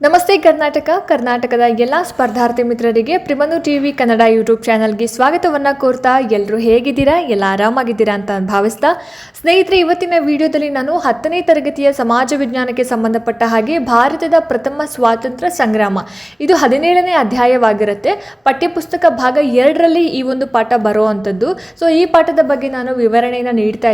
ನಮಸ್ತೆ ಕರ್ನಾಟಕ, ಕರ್ನಾಟಕದ ಎಲ್ಲ ಸ್ಪರ್ಧಾರ್ಥಿ ಮಿತ್ರರಿಗೆ ಪ್ರಿಮನು ಟಿವಿ ಕನ್ನಡ ಯೂಟ್ಯೂಬ್ ಚಾನಲ್ಗೆ ಸ್ವಾಗತವನ್ನು ಕೋರ್ತಾ ಎಲ್ಲರೂ ಹೇಗಿದ್ದೀರಾ, ಎಲ್ಲ ಆರಾಮಾಗಿದ್ದೀರಾ ಅಂತ ಭಾವಿಸ್ತಾ ಸ್ನೇಹಿತರೆ, ಇವತ್ತಿನ ವಿಡಿಯೋದಲ್ಲಿ ನಾನು ಹತ್ತನೇ ತರಗತಿಯ ಸಮಾಜ ವಿಜ್ಞಾನಕ್ಕೆ ಸಂಬಂಧಪಟ್ಟ ಹಾಗೆ ಭಾರತದ ಪ್ರಥಮ ಸ್ವಾತಂತ್ರ್ಯ ಸಂಗ್ರಾಮ. ಇದು ಹದಿನೇಳನೇ ಅಧ್ಯಾಯವಾಗಿರುತ್ತೆ. ಪಠ್ಯಪುಸ್ತಕ ಭಾಗ ಎರಡರಲ್ಲಿ ಈ ಒಂದು ಪಾಠ ಬರುವಂಥದ್ದು. ಸೊ, ಈ ಪಾಠದ ಬಗ್ಗೆ ನಾನು ವಿವರಣೆಯನ್ನು ನೀಡ್ತಾ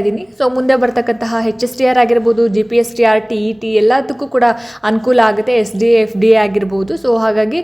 ಇದ್ದೀನಿ. ಸೊ, ಮುಂದೆ ಬರ್ತಕ್ಕಂತಹ ಹೆಚ್ ಎಸ್ ಟಿ ಆರ್ ಆಗಿರ್ಬೋದು G P S T R T E T ಎಲ್ಲದಕ್ಕೂ ಕೂಡ ಅನುಕೂಲ ಆಗುತ್ತೆ. ಎಸ್ ಡಿ ಎಫ್ ಡಿ ಆಗಿರ್ಬೋದು. ಸೊ ಹಾಗಾಗಿ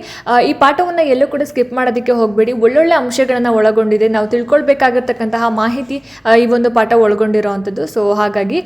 ಈ ಪಾಠವನ್ನು ಎಲ್ಲೂ ಕೂಡ ಸ್ಕಿಪ್ ಮಾಡೋದಕ್ಕೆ ಹೋಗಬೇಡಿ. ಒಳ್ಳೊಳ್ಳೆ ಅಂಶಗಳನ್ನು ಒಳಗೊಂಡಿದೆ. ನಾವು ತಿಳ್ಕೊಳ್ಬೇಕಾಗಿರ್ತಕ್ಕಂತಹ ಮಾಹಿತಿ ಈ ಒಂದು ಪಾಠ ಒಳಗೊಂಡಿರುವಂಥದ್ದು ಸೊ ಹಾಗಾಗಿ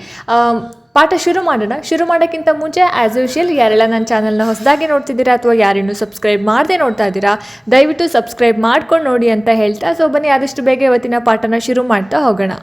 ಪಾಠ ಶುರು ಮಾಡೋಣ. ಶುರು ಮಾಡೋಕ್ಕಿಂತ ಮುಂಚೆ ಆ್ಯಸ್ ಯೂಶಲ್ ಯಾರೆಲ್ಲ ನನ್ನ ಚಾನಲ್ನ ಹೊಸದಾಗಿ ನೋಡ್ತಿದ್ದೀರಾ ಅಥವಾ ಯಾರಿನ್ನೂ ಸಬ್ಸ್ಕ್ರೈಬ್ ಮಾಡದೆ ನೋಡ್ತಾ ಇದ್ದೀರಾ, ದಯವಿಟ್ಟು ಸಬ್ಸ್ಕ್ರೈಬ್ ಮಾಡ್ಕೊಂಡು ನೋಡಿ ಅಂತ ಹೇಳ್ತಾ. ಸೊ ಬನ್ನಿ, ಆದಷ್ಟು ಬೇಗ ಇವತ್ತಿನ ಪಾಠನ ಶುರು ಮಾಡ್ತಾ ಹೋಗೋಣ.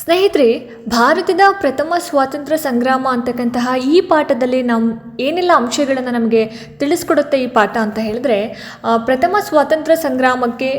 ಸ್ನೇಹಿತರೆ, ಭಾರತದ ಪ್ರಥಮ ಸ್ವಾತಂತ್ರ್ಯ ಸಂಗ್ರಾಮ ಅಂತಕ್ಕಂತಹ ಈ ಪಾಠದಲ್ಲಿ ನಮ್ಮ ಏನೆಲ್ಲ ಅಂಶಗಳನ್ನು ನಮಗೆ ತಿಳಿಸ್ಕೊಡುತ್ತೆ ಈ ಪಾಠ ಅಂತ ಹೇಳಿದ್ರೆ ಪ್ರಥಮ ಸ್ವಾತಂತ್ರ್ಯ ಸಂಗ್ರಾಮಕ್ಕೆ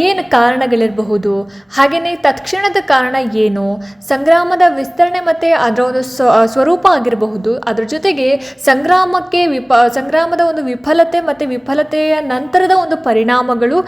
ಏನು ಕಾರಣಗಳಿರಬಹುದು ಹಾಗೆಯೇ ತತ್ಕ್ಷಣದ ಕಾರಣ ಏನು, ಸಂಗ್ರಾಮದ ವಿಸ್ತರಣೆ ಮತ್ತು ಅದರ ಒಂದು ಸ್ವ- ಸ್ವರೂಪ ಆಗಿರಬಹುದು, ಅದರ ಜೊತೆಗೆ ಸಂಗ್ರಾಮಕ್ಕೆ ವಿಪ, ಸಂಗ್ರಾಮದ ಒಂದು ವಿಫಲತೆ ಮತ್ತು ವಿಫಲತೆಯ ನಂತರದ ಒಂದು ಪರಿಣಾಮಗಳು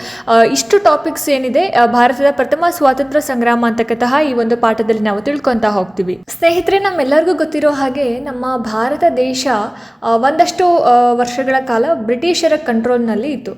ಇಷ್ಟು ಟಾಪಿಕ್ಸ್ ಏನಿದೆ ಭಾರತದ ಪ್ರಥಮ ಸ್ವಾತಂತ್ರ್ಯ ಸಂಗ್ರಾಮ ಅಂತಕ್ಕಂತಹ ಈ ಒಂದು ಪಾಠದಲ್ಲಿ ನಾವು ತಿಳ್ಕೊಂತ ಹೋಗ್ತೀವಿ. ಸ್ನೇಹಿತರೆ, ನಮ್ಮೆಲ್ಲರಿಗೂ ಗೊತ್ತಿರೋ ಹಾಗೆ ನಮ್ಮ ಭಾರತ ದೇಶ ಒಂದಷ್ಟು ವರ್ಷಗಳ ಕಾಲ ಬ್ರಿಟಿಷರ ಕಂಟ್ರೋಲ್ನಲ್ಲಿ ಇತ್ತು.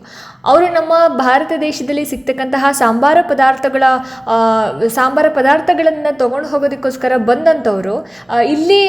ಅವರು ನಮ್ಮ ಭಾರತ ದೇಶದಲ್ಲಿ ಸಿಗ್ತಕ್ಕಂತಹ ಸಾಂಬಾರ ಪದಾರ್ಥಗಳ ಸಾಂಬಾರ ಪದಾರ್ಥಗಳನ್ನು ತೊಗೊಂಡು ಹೋಗೋದಕ್ಕೋಸ್ಕರ ಬಂದಂಥವರು ಇಲ್ಲಿ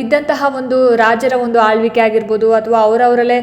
ಇದ್ದಂತಹ ಒಂದು ರಾಜರ ಒಂದು ಆಳ್ವಿಕೆ ಆಗಿರ್ಬೋದು ಅಥವಾ ಅವರವರಲ್ಲೇ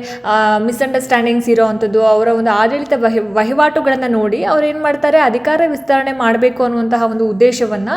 ಮಿಸ್ಅಂಡರ್ಸ್ಟ್ಯಾಂಡಿಂಗ್ಸ್ ಇರೋ ಅಂಥದ್ದು, ಅವರ ಒಂದು ಆಡಳಿತ ವಹಿ, ವಹಿವಾಟುಗಳನ್ನು ನೋಡಿ ಅವ್ರು ಏನು ಮಾಡ್ತಾರೆ, ಅಧಿಕಾರ ವಿಸ್ತರಣೆ ಮಾಡಬೇಕು ಅನ್ನುವಂತಹ ಒಂದು ಉದ್ದೇಶವನ್ನು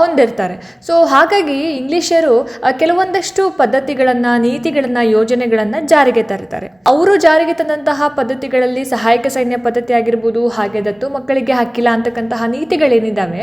ಹೊಂದಿರ್ತಾರೆ. ಸೊ ಹಾಗಾಗಿ ಇಂಗ್ಲಿಷರು ಕೆಲವೊಂದಷ್ಟು ಪದ್ಧತಿಗಳನ್ನು, ನೀತಿಗಳನ್ನು, ಯೋಜನೆಗಳನ್ನು ಜಾರಿಗೆ ತರ್ತಾರೆ. ಅವರು ಜಾರಿಗೆ ತಂದಂತಹ ಪದ್ಧತಿಗಳಲ್ಲಿ ಸಹಾಯಕ ಸೈನ್ಯ ಪದ್ಧತಿ ಆಗಿರ್ಬೋದು, ಹಾಗೆ ದತ್ತು ಮಕ್ಕಳಿಗೆ ಹಕ್ಕಿಲ್ಲ ಅಂತಕ್ಕಂತಹ ನೀತಿಗಳೇನಿದ್ದಾವೆ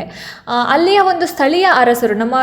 ಅಲ್ಲಿಯ ಒಂದು ಸ್ಥಳೀಯ ಅರಸರು, ನಮ್ಮ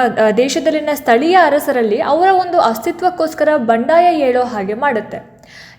ದೇಶದಲ್ಲಿನ ಸ್ಥಳೀಯ ಅರಸರಲ್ಲಿ ಅವರ ಒಂದು ಅಸ್ತಿತ್ವಕ್ಕೋಸ್ಕರ ಬಂಡಾಯ ಹೇಳೋ ಹಾಗೆ ಮಾಡುತ್ತೆ.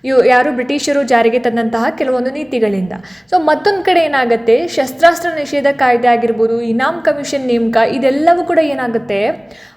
ಇವು ಯಾರು ಬ್ರಿಟಿಷರು ಜಾರಿಗೆ ತಂದಂತಹ ಕೆಲವೊಂದು ನೀತಿಗಳಿಂದ. ಸೊ ಮತ್ತೊಂದು ಕಡೆ ಏನಾಗುತ್ತೆ, ಶಸ್ತ್ರಾಸ್ತ್ರ ನಿಷೇಧ ಕಾಯ್ದೆ ಆಗಿರ್ಬೋದು, ಇನಾಮ್ ಕಮಿಷನ್ ನೇಮಕ, ಇದೆಲ್ಲವೂ ಕೂಡ ಏನಾಗುತ್ತೆ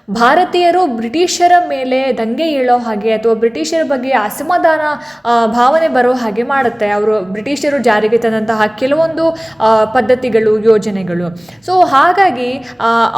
ಭಾರತೀಯರು ಬ್ರಿಟಿಷರ ಮೇಲೆ ದಂಗೆ ಏಳೋ ಹಾಗೆ ಅಥವಾ ಬ್ರಿಟಿಷರ ಬಗ್ಗೆ ಅಸಮಾಧಾನ ಭಾವನೆ ಬರೋ ಹಾಗೆ ಮಾಡುತ್ತೆ. ಅವರು ಬ್ರಿಟಿಷರು ಜಾರಿಗೆ ತಂದಂತಹ ಕೆಲವೊಂದು ಪದ್ಧತಿಗಳು, ಯೋಜನೆಗಳು. ಸೊ ಹಾಗಾಗಿ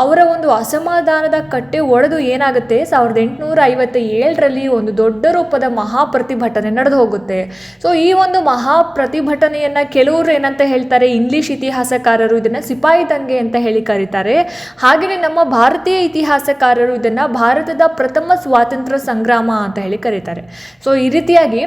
ಅವರ ಒಂದು ಅಸಮಾಧಾನದ ಕಟ್ಟೆ ಒಡೆದು ಏನಾಗುತ್ತೆ? ಸಾವಿರದ ಎಂಟುನೂರ ಐವತ್ತ ಏಳರಲ್ಲಿ ಒಂದು ದೊಡ್ಡ ರೂಪದ ಮಹಾಪ್ರತಿಭಟನೆ ನಡೆದು ಹೋಗುತ್ತೆ. ಸೊ ಈ ಒಂದು ಮಹಾಪ್ರತಿಭಟನೆಯನ್ನು ಕೆಲವರು ಏನಂತ ಹೇಳ್ತಾರೆ? ಇಂಗ್ಲಿಷ್ ಇತಿಹಾಸಕಾರರು ಇದನ್ನು ಸಿಪಾಯಿ ದಂಗೆ ಅಂತ ಹೇಳಿ ಕರೀತಾರೆ. ಹಾಗೆಯೇ ನಮ್ಮ ಭಾರತೀಯ ಇತಿಹಾಸಕಾರರು ಇದನ್ನು ಭಾರತದ ಪ್ರಥಮ ಸ್ವಾತಂತ್ರ್ಯ ಸಂಗ್ರಾಮ ಅಂತ ಹೇಳಿ ಕರೀತಾರೆ. ಸೊ ಈ ರೀತಿಯಾಗಿ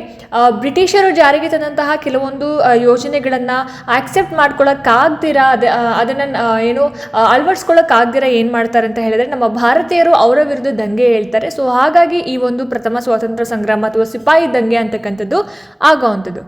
ಬ್ರಿಟಿಷರು ಜಾರಿಗೆ ತಂದಂತಹ ಕೆಲವೊಂದು ಯೋಜನೆಗಳನ್ನು ಆಕ್ಸೆಪ್ಟ್ ಮಾಡ್ಕೊಳ್ಳೋಕ್ಕಾಗ್ದಿರ ಅದ ಅದನ್ನು ಏನು ಅಳವಡಿಸ್ಕೊಳ್ಳೋಕ್ಕಾಗ್ದಿರ ಏನು ಮಾಡ್ತಾರೆ ಅಂತ ಹೇಳಿದ್ರೆ ನಮ್ಮ ಭಾರತೀಯರು ಅವರ ವಿರುದ್ಧ ದಂಗೆ ಹೇಳ್ತಾರೆ. ಸೊ ಹಾಗಾಗಿ ಈ ಒಂದು ಪ್ರಥಮ ಸ್ವಾತಂತ್ರ್ಯ ಸಂಗ್ರಾಮ ಅಥವಾ ಸಿಪಾಯಿ ದಂಗೆ ಅಂತಕ್ಕಂಥದ್ದು ಆಗೋವಂಥದ್ದು.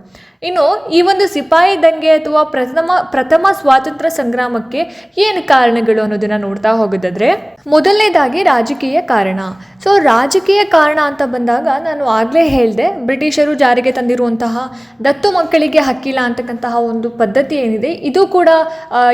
ಇನ್ನು ಈ ಒಂದು ಸಿಪಾಯಿ ದಂಗೆ ಅಥವಾ ಪ್ರಥಮ ಪ್ರಥಮ ಸ್ವಾತಂತ್ರ್ಯ ಸಂಗ್ರಾಮಕ್ಕೆ ಏನು ಕಾರಣಗಳು ಅನ್ನೋದನ್ನ ನೋಡ್ತಾ ಹೋಗೋದಾದ್ರೆ, ಮೊದಲನೇದಾಗಿ ರಾಜಕೀಯ ಕಾರಣ. ಸೊ ರಾಜಕೀಯ ಕಾರಣ ಅಂತ ಬಂದಾಗ ನಾನು ಆಗಲೇ ಹೇಳಿದೆ, ಬ್ರಿಟಿಷರು ಜಾರಿಗೆ ತಂದಿರುವಂತಹ ದತ್ತು ಮಕ್ಕಳಿಗೆ ಹಕ್ಕಿಲ್ಲ ಅಂತಕ್ಕಂತಹ ಒಂದು ಪದ್ಧತಿ ಏನಿದೆ, ಇದು ಕೂಡ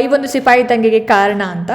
ಈ ಒಂದು ಸಿಪಾಯಿ ದಂಗೆಗೆ ಕಾರಣ ಅಂತ.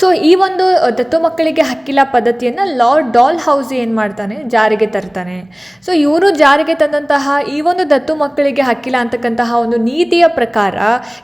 ಸೊ ಈ ಒಂದು ದತ್ತು ಮಕ್ಕಳಿಗೆ ಹಕ್ಕಿಲ್ಲ ಪದ್ಧತಿಯನ್ನು ಲಾರ್ಡ್ ಡಾಲ್ ಹೌಸ್ ಏನು ಮಾಡ್ತಾನೆ? ಜಾರಿಗೆ ತರ್ತಾನೆ. ಸೊ ಇವರು ಜಾರಿಗೆ ತಂದಂತಹ ಈ ಒಂದು ದತ್ತು ಮಕ್ಕಳಿಗೆ ಹಕ್ಕಿಲ್ಲ ಅಂತಕ್ಕಂತಹ ಒಂದು ನೀತಿಯ ಪ್ರಕಾರ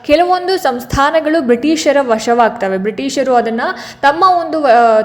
ಕೆಲವೊಂದು ಸಂಸ್ಥಾನಗಳು ಬ್ರಿಟಿಷರ ವಶವಾಗ್ತವೆ. ಬ್ರಿಟಿಷರು ಅದನ್ನು ತಮ್ಮ ಒಂದು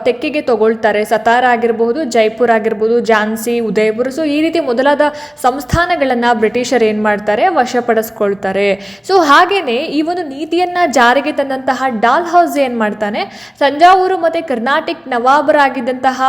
ತೆಕ್ಕೆಗೆ ತಗೊಳ್ತಾರೆ. ಸತಾರ ಆಗಿರಬಹುದು, ಜೈಪುರ್ ಆಗಿರ್ಬೋದು ಝಾನ್ಸಿ, ಉದಯಪುರ, ಸೊ ಈ ರೀತಿ ಮೊದಲಾದ ಸಂಸ್ಥಾನಗಳನ್ನು ಬ್ರಿಟಿಷರು ಏನು ಮಾಡ್ತಾರೆ? ವಶಪಡಿಸ್ಕೊಳ್ತಾರೆ. ಸೊ ಹಾಗೆಯೇ ಈ ಒಂದು ನೀತಿಯನ್ನ ಜಾರಿಗೆ ತಂದಂತಹ ಡಾಲ್ ಹೌಸ್ ಏನು ಮಾಡ್ತಾನೆ? ತಂಜಾವೂರು ಮತ್ತು ಕರ್ನಾಟಕ ನವಾಬರಾಗಿದ್ದಂತಹ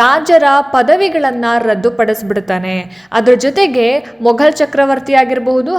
ರಾಜರ ಪದವಿಗಳನ್ನು ರದ್ದುಪಡಿಸ್ಬಿಡ್ತಾನೆ. ಅದರ ಜೊತೆಗೆ ಮೊಘಲ್ ಚಕ್ರವರ್ತಿ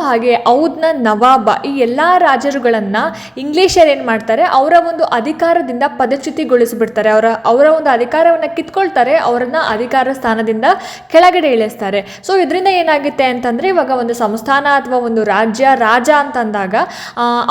ಹಾಗೆ ಔದ್ನ, ನವಾಬ ಈ ಎಲ್ಲ ರಾಜರುಗಳನ್ನು ಇಂಗ್ಲೀಷರು ಏನು ಮಾಡ್ತಾರೆ? ಅವರ ಒಂದು ಅಧಿಕಾರದಿಂದ ಪದಚ್ಯುತಿಗೊಳಿಸ್ಬಿಡ್ತಾರೆ. ಅವರ ಅವರ ಒಂದು ಅಧಿಕಾರವನ್ನು ಕಿತ್ಕೊಳ್ತಾರೆ. ಅವರನ್ನು ಅಧಿಕಾರ ಸ್ಥಾನದಿಂದ ಕೆಳಗಡೆ ಇಳಿಸ್ತಾರೆ. ಸೊ ಇದರಿಂದ ಏನಾಗುತ್ತೆ ಅಂತಂದರೆ, ಇವಾಗ ಒಂದು ಸಂಸ್ಥಾನ ಅಥವಾ ಒಂದು ರಾಜ್ಯ, ರಾಜ ಅಂತಂದಾಗ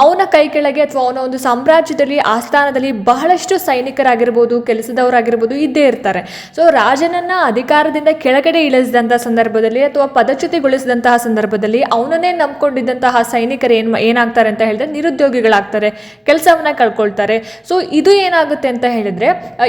ಅವನ ಕೈ ಕೆಳಗೆ ಅಥವಾ ಅವನ ಒಂದು ಸಾಮ್ರಾಜ್ಯದಲ್ಲಿ, ಆಸ್ಥಾನದಲ್ಲಿ ಬಹಳಷ್ಟು ಸೈನಿಕರಾಗಿರ್ಬೋದು, ಕೆಲಸದವರಾಗಿರ್ಬೋದು ಇದ್ದೇ ಇರ್ತಾರೆ. ಸೊ ರಾಜನನ್ನ ಅಧಿಕಾರದಿಂದ ಕೆಳಗಡೆ ಇಳಿಸಿದಂಥ ಸಂದರ್ಭದಲ್ಲಿ ಅಥವಾ ಪದಚ್ಯುತಿಗೊಳಿಸಿದಂತಹ ಸಂದರ್ಭದಲ್ಲಿ ಅವನನ್ನೇ ನಂಬ್ಕೊಂಡಿದ್ದಂತಹ ಸೈನಿಕರು ಏನು ಏನಾಗ್ತಾರೆ ಅಂತ ಹೇಳಿದ್ರೆ ನಿರುದ್ಯೋಗಿಗಳಾಗ್ತಾರೆ, ಕೆಲಸವನ್ನ ಕಳ್ಕೊಳ್ತಾರೆ. ಸೊ ಇದು ಏನಾಗುತ್ತೆ ಅಂತ ಹೇಳಿದ್ರೆ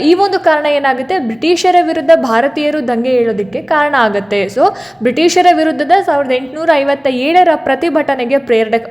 ಈ ಒಂದು ಕಾರಣ ಏನಾಗುತ್ತೆ? ಬ್ರಿಟಿಷರ ವಿರುದ್ಧ ಭಾರತೀಯರು ದಂಗೆ ಏಳೋದಕ್ಕೆ ಕಾರಣ ಆಗುತ್ತೆ. ಸೊ ಬ್ರಿಟಿಷರ ವಿರುದ್ಧದ ಸಾವಿರದ ಎಂಟುನೂರ ಐವತ್ತ ಏಳರ ಪ್ರತಿಭಟನೆಗೆ ಪ್ರೇರಕ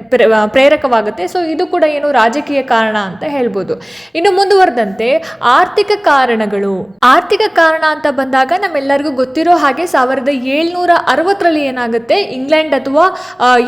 ಪ್ರೇರಕವಾಗುತ್ತೆ. ಸೊ ಇದು ಕೂಡ ಏನು ರಾಜಕೀಯ ಕಾರಣ ಅಂತ ಹೇಳ್ಬೋದು. ಇನ್ನು ಮುಂದುವರೆದಂತೆ, ಆರ್ಥಿಕ ಕಾರಣಗಳು. ಆರ್ಥಿಕ ಕಾರಣ ಅಂತ ಬಂದಾಗ ನಮ್ಮೆಲ್ಲರಿಗೂ ಗೊತ್ತಿರೋ ಹಾಗೆ ಸಾವಿರದ ಏಳ್ನೂರ ಅರವತ್ತರಲ್ಲಿ ಏನಾಗುತ್ತೆ? ಇಂಗ್ಲೆಂಡ್ ಅಥವಾ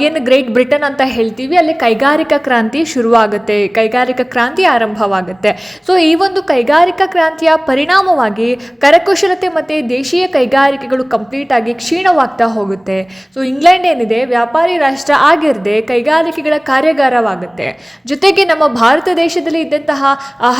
ಏನು ಗ್ರೇಟ್ ಬ್ರಿಟನ್ ಅಂತ ಹೇಳ್ತೀವಿ, ಅಲ್ಲಿ ಕೈಗಾರಿಕಾ ಕ್ರಾಂತಿ ಶುರುವಾಗುತ್ತೆ. ಕೈಗಾರಿಕಾ ಕ್ರಾಂತಿ ಆರಂಭವಾಗುತ್ತೆ. ಸೊ ಈ ಒಂದು ಕೈಗಾರಿಕಾ ಕ್ರಾಂತಿಯ ಪರಿಣಾಮವಾಗಿ ಕರಕುಶಲತೆ ಮತ್ತು ದೇಶೀಯ ಕೈಗಾರಿಕೆಗಳು ಕಂಪ್ಲೀಟ್ ಆಗಿ ಕ್ಷೀಣವಾಗ್ತಾ ಹೋಗುತ್ತೆ. ಸೊ ಇಂಗ್ಲೆಂಡ್ ಏನಿದೆ, ವ್ಯಾಪಾರಿ ರಾಷ್ಟ್ರ ಆಗಿರದೆ ಕೈಗಾರಿಕೆಗಳ ಕಾರ್ಯಾಗಾರವಾಗುತ್ತೆ. ಜೊತೆಗೆ ನಮ್ಮ ಭಾರತ ದೇಶದಲ್ಲಿ ಇದ್ದಂತಹ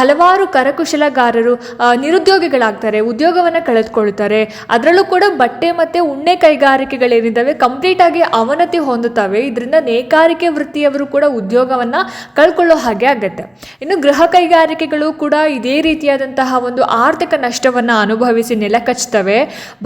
ಹಲವಾರು ಕರಕುಶಲಗಾರರು ನಿರುದ್ಯೋಗಿಗಳಾಗ್ತಾರೆ, ಉದ್ಯೋಗವನ್ನು ಕಳೆದುಕೊಳ್ತಾರೆ. ಅದರಲ್ಲೂ ಕೂಡ ಬಟ್ಟೆ ಮತ್ತು ಉಣ್ಣೆ ಕೈಗಾರಿಕೆಗಳೇನಿದ್ದಾವೆ ಕಂಪ್ಲೀಟ್ ಆಗಿ ಅವನತಿ ಹೊಂದುತ್ತವೆ. ಇದರಿಂದ ನೇಕಾರಿಕೆ ವೃತ್ತಿಯವರು ಕೂಡ ಉದ್ಯೋಗವನ್ನು ಕಳ್ಕೊಳ್ಳೋ ಹಾಗೆ ಆಗುತ್ತೆ. ಇನ್ನು ಗೃಹ ಕೈಗಾರಿಕೆಗಳು ಕೂಡ ಇದೇ ರೀತಿಯಾದಂತಹ ಒಂದು ಆರ್ಥಿಕ ನಷ್ಟವನ್ನು ಅನುಭವಿಸಿ ನೆಲಕಚ್ಚುತ್ತವೆ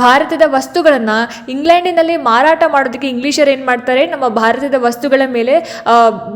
ಭಾರತದ ವಸ್ತುಗಳನ್ನು ಇಂಗ್ಲೆಂಡಿನಲ್ಲಿ ಮಾರಾಟ ಮಾಡೋದಕ್ಕೆ ಇಂಗ್ಲೀಷರು ಏನು ಮಾಡ್ತಾರೆ? ನಮ್ಮ ಭಾರತದ ವಸ್ತುಗಳ ಮೇಲೆ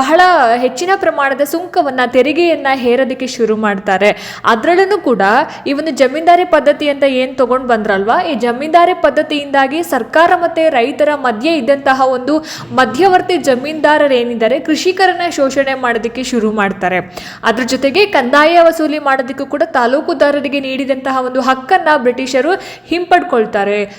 ಬಹಳ ಹೆಚ್ಚಿನ ಪ್ರಮಾಣದ ಸುಂಕವನ್ನು, ತೆರಿಗೆಯನ್ನು ಹೇರೋದಕ್ಕೆ ಶುರು ಮಾಡ್ತಾರೆ. ಅದರಲ್ಲೂ ಕೂಡ ಈ ಒಂದು ಜಮೀನ್ದಾರಿ ಪದ್ಧತಿ ಅಂತ ಏನು ತಗೊಂಡು ಬಂದ್ರಲ್ವಾ? ಈ ಜಮೀನ್ದಾರಿ ಪದ್ಧತಿಯಿಂದಾಗಿ ಸರ್ಕಾರ ಮತ್ತು ರೈತರ ಮಧ್ಯೆ ಇದ್ದಂತಹ ಒಂದು ಮಧ್ಯವರ್ತಿ ಜಮೀನ್ದಾರರು ಏನಿದ್ದಾರೆ ಕೃಷಿಕರನ್ನ ಶೋಷಣೆ ಮಾಡೋದಕ್ಕೆ ಶುರು ಮಾಡ್ತಾರೆ. ಅದ್ರ ಜೊತೆಗೆ ಕಂದಾಯ ವಸೂಲಿ ಮಾಡೋದಕ್ಕೂ ಕೂಡ ತಾಲೂಕುದಾರರಿಗೆ ನೀಡಿದಂತಹ ಒಂದು ಹಕ್ಕನ್ನ ಬ್ರಿಟಿಷರು ಹಿಂಪಡ್ಕೊಳ್ತಾರೆ.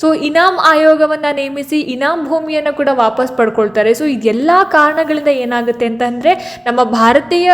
ಸೊ ಇನಾಮ್ ಆಯೋಗವನ್ನ ನೇಮಿಸಿ ಇನಾಮ್ ಭೂಮಿಯನ್ನು ಕೂಡ ವಾಪಸ್ ಪಡ್ಕೊಳ್ತಾರೆ. ಸೊ ಇದೆಲ್ಲ ಕಾರಣಗಳಿಂದ ಏನಾಗುತ್ತೆ ಅಂತಂದ್ರೆ ನಮ್ಮ ಭಾರತೀಯ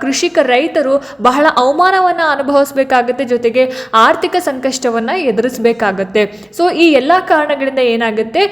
ಕೃಷಿಕ ರೈತರು ಬಹಳ ಅವಮಾನವನ್ನ ಅನುಭವಿಸಬೇಕಾಗುತ್ತೆ ಜೊತೆಗೆ ಆರ್ಥಿಕ ಸಂಕಷ್ಟವನ್ನ ಎದುರಿಸಬೇಕಾಗತ್ತೆ. ಸೊ ಈ ಎಲ್ಲ ಕಾರಣಗಳಿಂದ ಏನಾಗುತ್ತೆ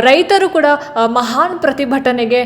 ರೈತರು ಕೂಡ ಆ, ಮಹಾನ್ ಪ್ರತಿಭಟನೆಗೆ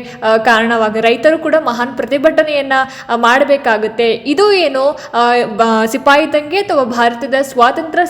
ಕಾರಣವಾಗ ರೈತರು ಕೂಡ ಮಹಾನ್ ಪ್ರತಿಭಟನೆಯನ್ನ ಮಾಡಬೇಕಾಗುತ್ತೆ. ಇದು ಏನು ಸಿಪಾಯಿ ದಂಗೆ ಅಥವಾ ಭಾರತದ ಸ್ವಾತಂತ್ರ್ಯ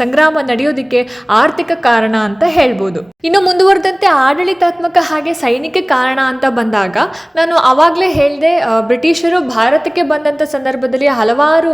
ಸಂಗ್ರಾಮ ನಡೆಯೋದಕ್ಕೆ ಆರ್ಥಿಕ ಕಾರಣ ಅಂತ ಹೇಳ್ಬೋದು. ಇನ್ನು ಮುಂದುವರೆದಂತೆ ಆಡಳಿತಾತ್ಮಕ ಹಾಗೆ ಸೈನಿಕ ಕಾರಣ ಅಂತ ಬಂದಾಗ, ನಾನು ಅವಾಗಲೇ ಹೇಳಿದೆ ಬ್ರಿಟಿಷರು ಭಾರತಕ್ಕೆ ಬಂದಂಥ ಸಂದರ್ಭದಲ್ಲಿ ಹಲವಾರು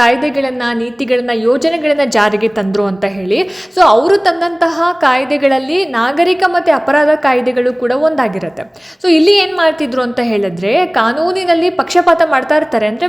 ಕಾಯ್ದೆಗಳನ್ನು, ನೀತಿಗಳನ್ನ, ಯೋಜನೆಗಳನ್ನ ಜಾರಿಗೆ ತಂದ್ರು ಅಂತ ಹೇಳಿ. ಸೊ, ಅವರು ತಂದಂತಹ ಕಾಯ್ದೆಗಳಲ್ಲಿ ನಾಗರಿಕ ಮತ್ತು ಅಪರಾಧ ಕಾಯ್ದೆಗಳು ಒಂದಾಗಿರುತ್ತೆ. ಸೊ ಇಲ್ಲಿ ಏನು ಮಾಡ್ತಿದ್ರು ಅಂತ ಹೇಳಿದ್ರೆ, ಕಾನೂನಿನಲ್ಲಿ ಪಕ್ಷಪಾತ ಮಾಡ್ತಾ ಇರ್ತಾರೆ. ಅಂದರೆ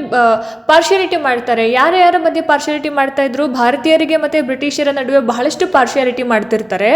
ಪಾರ್ಶಿಯಾಲಿಟಿ ಮಾಡ್ತಾರೆ. ಯಾರ್ಯಾರ ಮಧ್ಯೆ ಪಾರ್ಶಿಯಾಲಿಟಿ ಮಾಡ್ತಾ ಇದ್ರು? ಭಾರತೀಯರಿಗೆ ಮತ್ತು ಬ್ರಿಟಿಷರ ನಡುವೆ ಬಹಳಷ್ಟು ಪಾರ್ಶಿಯಾಲಿಟಿ ಮಾಡ್ತಿರ್ತಾರೆ.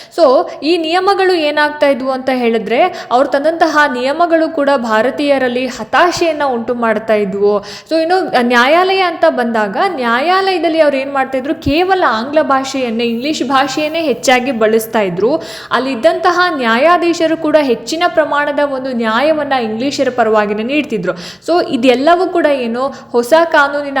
ಸೊ ಈ ನಿಯಮಗಳು ಏನಾಗ್ತಾ ಇದ್ವು ಅಂತ ಹೇಳಿದ್ರೆ, ಅವ್ರು ತಂದಂತಹ ನಿಯಮಗಳು ಕೂಡ ಭಾರತೀಯರಲ್ಲಿ ಹತಾಶೆಯನ್ನು ಉಂಟು ಮಾಡ್ತಾ ಇದ್ವು. ಸೊ ಇನ್ನು ನ್ಯಾಯಾಲಯ ಅಂತ ಬಂದಾಗ, ನ್ಯಾಯಾಲಯದಲ್ಲಿ ಅವ್ರು ಏನು ಮಾಡ್ತಾ ಇದ್ರು? ಕೇವಲ ಆಂಗ್ಲ ಭಾಷೆಯನ್ನೇ, ಇಂಗ್ಲಿಷ್ ಭಾಷೆಯನ್ನೇ ಹೆಚ್ಚಾಗಿ ಬಳಸ್ತಾ ಇದ್ರು. ಅಲ್ಲಿದ್ದಂತಹ ನ್ಯಾಯಾಧೀಶರು ಕೂಡ ಹೆಚ್ಚಿನ ಪ್ರಮಾಣದ ಒಂದು ನ್ಯಾಯವನ್ನು ಇಂಗ್ಲೀಷರ ಪರವಾಗಿನೇ ನೀಡ್ತಿದ್ರು. ಸೊ ಇದೆಲ್ಲವೂ ಕೂಡ ಏನು ಹೊಸ ಕಾನೂನಿನ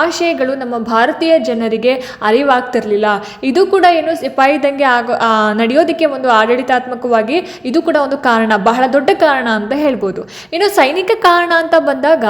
ಆಶಯಗಳು ನಮ್ಮ ಭಾರತೀಯ ಜನರಿಗೆ ಅರಿವಾಗ್ತಿರ್ಲಿಲ್ಲ. ಇದು ಕೂಡ ಏನು ಸಿಪಾಯಿ ದಂಗೆ ಆಗೋ ನಡೆಯೋದಕ್ಕೆ ಒಂದು ಆಡಳಿತಾತ್ಮಕವಾಗಿ ಇದು ಕೂಡ ಒಂದು ಕಾರಣ, ಬಹಳ ದೊಡ್ಡ ಕಾರಣ ಅಂತ ಹೇಳ್ಬೋದು. ಇನ್ನು ಸೈನಿಕ ಕಾರಣ ಅಂತ ಬಂದಾಗ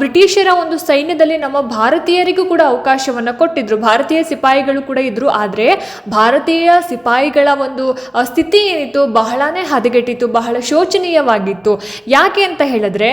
ಬ್ರಿಟಿಷರ ಒಂದು ಸೈನ್ಯದಲ್ಲಿ ನಮ್ಮ ಭಾರತೀಯರಿಗೂ ಕೂಡ ಅವಕಾಶವನ್ನು ಕೊಟ್ಟಿದ್ರು. ಭಾರತೀಯ ಸಿಪಾಯಿಗಳು ಕೂಡ ಇದ್ರು, ಆದರೆ ಭಾರತೀಯ ಸಿಪಾಯಿಗಳ ಒಂದು ಸ್ಥಿತಿ ಏನಿತ್ತು, ಬಹಳನೇ ಹದಗೆಟ್ಟಿತ್ತು. ಬಹಳ ಶೋಚನೀಯವಾಗಿತ್ತು. ಯಾಕೆ ಅಂತ ಹೇಳಿದ್ರೆ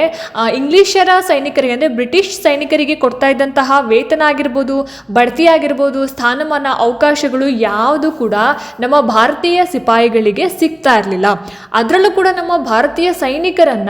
ಇಂಗ್ಲಿಷರ ಸೈನಿಕರಿಗೆ ಅಂದರೆ ಬ್ರಿಟಿಷ್ ಸೈನಿಕರಿಗೆ ಕೊಡ್ತಾ ಇದ್ದಂತಹ ವೇತನ ಆಗಿರ್ಬೋದು, ಬಡ್ತಿ ಆಗಿರ್ಬೋದು, ಸ್ಥಾನಮಾನ ಅವಕಾಶಗಳು ಯಾವುದು ಕೂಡ ನಮ್ಮ ಭಾರತೀಯ ಸಿಪಾಯಿಗಳಿಗೆ ಸಿಗ್ತಾ ಇರಲಿಲ್ಲ. ಅದರಲ್ಲೂ ಕೂಡ ನಮ್ಮ ಭಾರತೀಯ ಸೈನಿಕರನ್ನ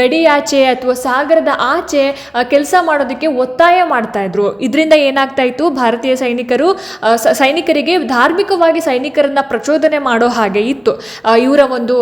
ಗಡಿಯಾಚೆ ಅಥವಾ ಸಾಗರದ ಆಚೆ ಕೆಲಸ ಮಾಡೋದಕ್ಕೆ ಒತ್ತಾಯ ಮಾಡ್ತಾ ಇದ್ರು. ಇದರಿಂದ ಏನಾಗ್ತಾ ಇತ್ತು? ಭಾರತೀಯ ಸೈನಿಕರು ಸೈನಿಕರಿಗೆ ಧಾರ್ಮಿಕವಾಗಿ ಸೈನಿಕರನ್ನ ಪ್ರಚೋದನೆ ಮಾಡೋ ಹಾಗೆ ಇತ್ತು. ಇವರ ಒಂದು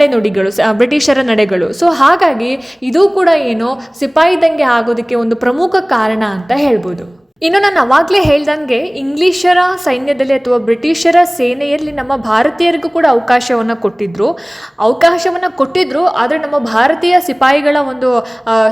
ನಡೆನುಡಿಗಳು ಬ್ರಿಟಿಷರ ನಡೆಗಳು. ಸೊ ಹಾಗಾಗಿ ಇದು ಕೂಡ ಏನು ಸಿಪಾಯಿ ದಂಗೆ ಆಗೋದಕ್ಕೆ ಒಂದು ಪ್ರಮುಖ ಕಾರಣ ಅಂತ ಹೇಳ್ಬೋದು. ಇನ್ನು ನಾನು ಅವಾಗಲೇ ಹೇಳ್ದಂಗೆ ಇಂಗ್ಲಿಷರ ಸೈನ್ಯದಲ್ಲಿ ಅಥವಾ ಬ್ರಿಟಿಷರ ಸೇನೆಯಲ್ಲಿ ನಮ್ಮ ಭಾರತೀಯರಿಗೂ ಕೂಡ ಅವಕಾಶವನ್ನು ಕೊಟ್ಟಿದ್ದರು ಅವಕಾಶವನ್ನು ಕೊಟ್ಟಿದ್ದರು ಆದರೆ ನಮ್ಮ ಭಾರತೀಯ ಸಿಪಾಯಿಗಳ ಒಂದು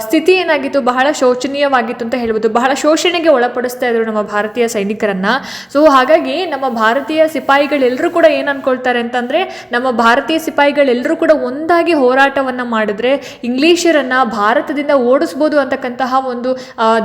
ಸ್ಥಿತಿ ಏನಾಗಿತ್ತು? ಬಹಳ ಶೋಚನೀಯವಾಗಿತ್ತು ಅಂತ ಹೇಳ್ಬೋದು. ಬಹಳ ಶೋಷಣೆಗೆ ಒಳಪಡಿಸ್ತಾ ಇದ್ರು ನಮ್ಮ ಭಾರತೀಯ ಸೈನಿಕರನ್ನು. ಸೊ ಹಾಗಾಗಿ ನಮ್ಮ ಭಾರತೀಯ ಸಿಪಾಯಿಗಳೆಲ್ಲರೂ ಕೂಡ ಏನು ಅಂದ್ಕೊಳ್ತಾರೆ ಅಂತಂದರೆ, ನಮ್ಮ ಭಾರತೀಯ ಸಿಪಾಯಿಗಳೆಲ್ಲರೂ ಕೂಡ ಒಂದಾಗಿ ಹೋರಾಟವನ್ನು ಮಾಡಿದ್ರೆ ಇಂಗ್ಲೀಷರನ್ನು ಭಾರತದಿಂದ ಓಡಿಸ್ಬೋದು ಅಂತಕ್ಕಂತಹ ಒಂದು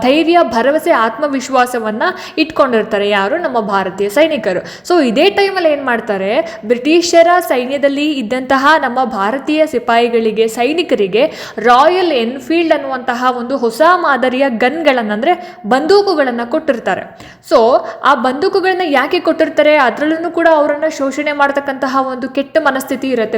ಧೈರ್ಯ, ಭರವಸೆ, ಆತ್ಮವಿಶ್ವಾಸ ವಿಶ್ವಾಸವನ್ನ ಇಟ್ಕೊಂಡಿರ್ತಾರೆ ಯಾರು? ನಮ್ಮ ಭಾರತೀಯ ಸೈನಿಕರು. ಸೊ ಇದೇ ಟೈಮಲ್ಲಿ ಏನು ಮಾಡ್ತಾರೆ? ಬ್ರಿಟಿಷರ ಸೈನ್ಯದಲ್ಲಿ ಇದ್ದಂತಹ ನಮ್ಮ ಭಾರತೀಯ ಸಿಪಾಯಿಗಳಿಗೆ, ಸೈನಿಕರಿಗೆ ರಾಯಲ್ ಎನ್ಫೀಲ್ಡ್ ಅನ್ನುವಂತಹ ಒಂದು ಹೊಸ ಮಾದರಿಯ ಗನ್ಗಳನ್ನು ಅಂದರೆ ಬಂದೂಕುಗಳನ್ನು ಕೊಟ್ಟಿರ್ತಾರೆ. ಸೊ ಆ ಬಂದೂಕುಗಳನ್ನ ಯಾಕೆ ಕೊಟ್ಟಿರ್ತಾರೆ? ಅದರಲ್ಲೂ ಕೂಡ ಅವರನ್ನು ಶೋಷಣೆ ಮಾಡ್ತಕ್ಕಂತಹ ಒಂದು ಕೆಟ್ಟ ಮನಸ್ಥಿತಿ ಇರುತ್ತೆ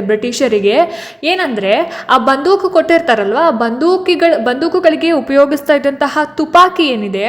ಬ್ರಿಟಿಷರಿಗೆ. ಏನಂದರೆ, ಆ ಬಂದೂಕು ಕೊಟ್ಟಿರ್ತಾರಲ್ವ? ಆ ಬಂದೂಕಿಗಳ, ಬಂದೂಕುಗಳಿಗೆ ಉಪಯೋಗಿಸ್ತಾ ಇದ್ದಂತಹ ತುಪಾಕಿ ಏನಿದೆ?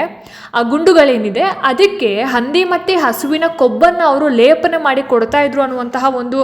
ಆ ಗುಂಡುಗಳೇನಿದೆ, ಅದಕ್ಕೆ ಹಂದಿ ಮತ್ತು ಹಸುವಿನ ಕೊಬ್ಬನ್ನು ಅವರು ಲೇಪನ ಮಾಡಿ ಕೊಡ್ತಾ ಇದ್ರು ಅನ್ನುವಂತಹ ಒಂದು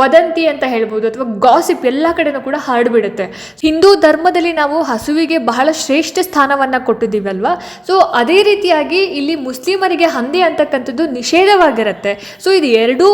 ವದಂತಿ ಅಂತ ಹೇಳ್ಬೋದು ಅಥವಾ ಗಾಸಿಪ್ ಎಲ್ಲ ಕಡೆನೂ ಕೂಡ ಹರಡ್ಬಿಡುತ್ತೆ ಹಿಂದೂ ಧರ್ಮದಲ್ಲಿ ನಾವು ಹಸುವಿಗೆ ಬಹಳ ಶ್ರೇಷ್ಠ ಸ್ಥಾನವನ್ನು ಕೊಟ್ಟಿದ್ದೀವಿ ಅಲ್ವಾ ಸೊ ಅದೇ ರೀತಿಯಾಗಿ ಇಲ್ಲಿ ಮುಸ್ಲಿಮರಿಗೆ ಹಂದಿ ಅಂತಕ್ಕಂಥದ್ದು ನಿಷೇಧವಾಗಿರುತ್ತೆ. ಸೊ ಇದು ಎರಡೂ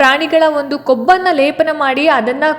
ಪ್ರಾಣಿಗಳ ಒಂದು ಕೊಬ್ಬನ್ನು ಲೇಪನ ಮಾಡಿ ಅದನ್ನು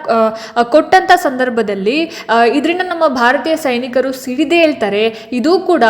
ಕೊಟ್ಟಂಥ ಸಂದರ್ಭದಲ್ಲಿ ಇದರಿಂದ ನಮ್ಮ ಭಾರತೀಯ ಸೈನಿಕರು ಸಿಡಿದೇ ಹೇಳ್ತಾರೆ. ಇದು ಕೂಡ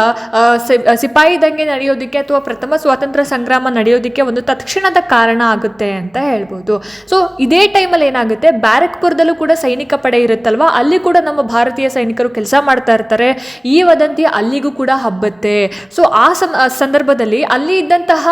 ಸಿಪಾಯಿ ದಂಗೆ ನಡೆಯೋದಕ್ಕೆ ಅಥವಾ ಪ್ರಥಮ ಸ್ವಾತಂತ್ರ್ಯ ಸಂಗ್ರಾಮ ನಡೆಯೋದಕ್ಕೆ ಒಂದು ತತ್ಕ್ಷಣದ ಕಾರಣ ಆಗುತ್ತೆ ಅಂತ ಹೇಳ್ಬೋದು. ಸೊ ಇದೇ ಟೈಮಲ್ಲಿ ಏನಾಗುತ್ತೆ? ಬ್ಯಾರಕ್ಪುರದಲ್ಲೂ ಕೂಡ ಸೈನಿಕ ಪಡೆ ಇರುತ್ತಲ್ವಾ? ಅಲ್ಲಿ ಕೂಡ ನಮ್ಮ ಭಾರತೀಯ ಸೈನಿಕರು ಕೆಲಸ ಮಾಡ್ತಾ ಇರ್ತಾರೆ. ಈ ವದಂತಿ ಅಲ್ಲಿಗೂ ಕೂಡ ಹಬ್ಬತ್ತೆ. ಸೊ, ಆ ಸಂದರ್ಭದಲ್ಲಿ ಅಲ್ಲಿ ಇದ್ದಂತಹ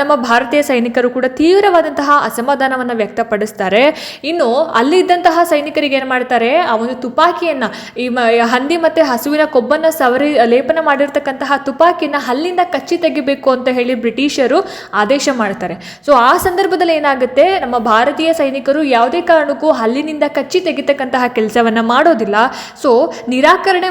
ನಮ್ಮ ಭಾರತೀಯ ಸೈನಿಕರು ಕೂಡ ತೀವ್ರವಾದಂತಹ ಅಸಮಾಧಾನವನ್ನು ವ್ಯಕ್ತಪಡಿಸ್ತಾರೆ. ಇನ್ನು ಅಲ್ಲಿ ಇದ್ದಂತಹ ಸೈನಿಕರಿಗೆ ಏನು ಮಾಡ್ತಾರೆ? ಆ ಒಂದು ತುಪಾಕಿಯನ್ನ, ಈ ಹಂದಿ ಮತ್ತು ಹಸುವಿನ ಕೊಬ್ಬನ್ನು ಸವರಿ, ಲೇಪನ ಮಾಡಿರ್ತಕ್ಕಂತಹ ತುಪಾಕಿನ ಹಲ್ಲಿಂದ ಕಚ್ಚಿ ತೆಗಿಬೇಕು ಅಂತ ಹೇಳಿ ಬ್ರಿಟಿಷರು ಆದೇಶ ಮಾಡ್ತಾರೆ. ಸೊ ಆ ಸಂದರ್ಭದಲ್ಲಿ ಏನಾಗುತ್ತೆ? ನಮ್ಮ ಭಾರತೀಯ ಸೈನಿಕರು ಯಾವುದೇ ಕಾರಣಕ್ಕೂ ಹಲ್ಲಿನಿಂದ ಕಚ್ಚಿ ತೆಗಿತಕ್ಕಂತಹ ಕೆಲಸವನ್ನ ಮಾಡೋದಿಲ್ಲ. ಸೊ ನಿರಾಕರಣೆ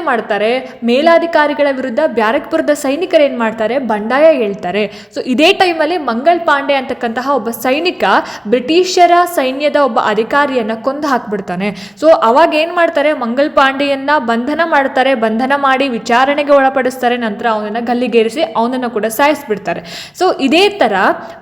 ಮಾಡ್ತಾರೆ. ಮೇಲಾಧಿಕಾರಿಗಳ ವಿರುದ್ಧ ಬ್ಯಾರಕ್ಪುರದ ಸೈನಿಕರು ಏನು ಮಾಡ್ತಾರೆ? ಬಂಡಾಯ ಹೇಳ್ತಾರೆ. ಸೊ ಇದೇ ಟೈಮಲ್ಲಿ ಮಂಗಳ್ ಪಾಂಡೆ ಅಂತಕ್ಕಂತಹ ಒಬ್ಬ ಸೈನಿಕ ಬ್ರಿಟಿಷರ ಸೈನ್ಯದ ಒಬ್ಬ ಅಧಿಕಾರಿಯನ್ನ ಕೊಂದು ಹಾಕ್ಬಿಡ್ತಾನೆ. ಸೊ ಅವಾಗ ಏನು ಮಾಡ್ತಾರೆ? ಮಂಗಲ್ ಪಾಂಡೆಯನ್ನ ಬಂಧನ ಮಾಡ್ತಾರೆ. ಬಂಧನ ಮಾಡಿ ವಿಚಾರಣೆಗೆ ಒಳಪಡಿಸ್ತಾರೆ. ನಂತರ ಅವನನ್ನ ಗಲ್ಲಿಗೇರಿಸಿ ಅವನನ್ನು ಕೂಡ ಸಾಯಿಸ್ಬಿಡ್ತಾರೆ. ಸೊ ಇದೇ ಥರ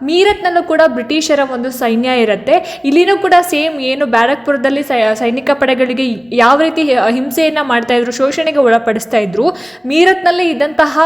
ಮೀರತ್ನಲ್ಲೂ ಕೂಡ ಬ್ರಿಟಿಷರ ಒಂದು ಸೈನ್ಯ ಇರುತ್ತೆ. ಇಲ್ಲಿನೂ ಕೂಡ ಸೇಮ್ ಏನು ಬ್ಯಾರಕ್ಪುರದಲ್ಲಿ ಸೈನಿಕ ಪಡೆಗಳಿಗೆ ಯಾವ ರೀತಿ ಹಿಂಸೆಯನ್ನು ಮಾಡ್ತಾ ಇದ್ರು, ಶೋಷಣೆಗೆ ಒಳಪಡಿಸ್ತಾ ಇದ್ರು, ಮೀರತ್ನಲ್ಲಿ ಇದ್ದಂತಹ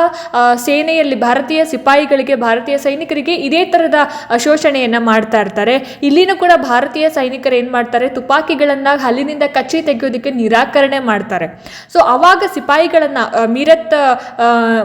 ಸೇನೆಯಲ್ಲಿ ಭಾರತೀಯ ಸಿಪಾಯಿಗಳಿಗೆ, ಭಾರತೀಯ ಸೈನಿಕರಿಗೆ ಇದೇ ಥರದ ಶೋಷಣೆಯನ್ನು ಮಾಡ್ತಾ ಇರ್ತಾರೆ. ಇಲ್ಲಿನೂ ಕೂಡ ಭಾರತೀಯ ಸೈನಿಕರು ಏನು ಮಾಡ್ತಾರೆ, ತುಪಾಕಿಗಳನ್ನು ಹಲ್ಲಿನಿಂದ ಕಚ್ಚಿ ತೆಗೆಯೋದಕ್ಕೆ ನಿರಾಕರಣೆ ಮಾಡ್ತಾರೆ. ಸೊ ಅವಾಗ ಸಿಪಾಯಿಗಳನ್ನು ಮೀರತ್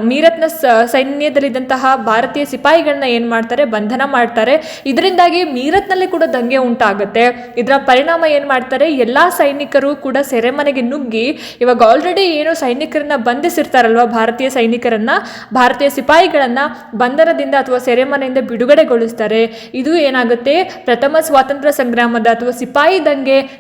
ಮೀರತ್ನ ಸೈನ್ಯದಲ್ಲಿದ್ದಂತಹ ಭಾರತೀಯ ಸಿಪಾಯಿಗಳನ್ನ ಏನು ಮಾಡ್ತಾರೆ? ಬಂಧನ ಮಾಡ್ತಾರೆ. ಇದರಿಂದಾಗಿ ಮೀರತ್ನಲ್ಲಿ ಕೂಡ ದಂಗೆ ಉಂಟಾಗುತ್ತೆ. ಇದರ ಪರಿಣಾಮ ಏನು ಮಾಡ್ತಾರೆ? ಎಲ್ಲ ಸೈನಿಕರು ಕೂಡ ಸೆರೆಮನೆಗೆ ನುಗ್ಗಿ, ಇವಾಗ ಆಲ್ರೆಡಿ ಏನು ಸೈನಿಕರನ್ನ ಬಂಧಿಸಿರ್ತಾರಲ್ವ ಭಾರತೀಯ ಸೈನಿಕರನ್ನ? ಭಾರತೀಯ ಸಿಪಾಯಿಗಳನ್ನ ಬಂಧನದಿಂದ ಅಥವಾ ಸೆರೆಮನೆಯಿಂದ ಬಿಡುಗಡೆಗೊಳಿಸ್ತಾರೆ. ಇದು ಏನಾಗುತ್ತೆ? ಪ್ರಥಮ ಸ್ವಾತಂತ್ರ್ಯ ಸಂಗ್ರಾಮದ ಅಥವಾ ಸಿಪಾಯಿ ದಂಗೆ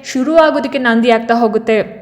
ಶುರುವಾಗೋದಕ್ಕೆ ನಾಂದಿ ಆಗ್ತಾ ಹೋಗುತ್ತೆ.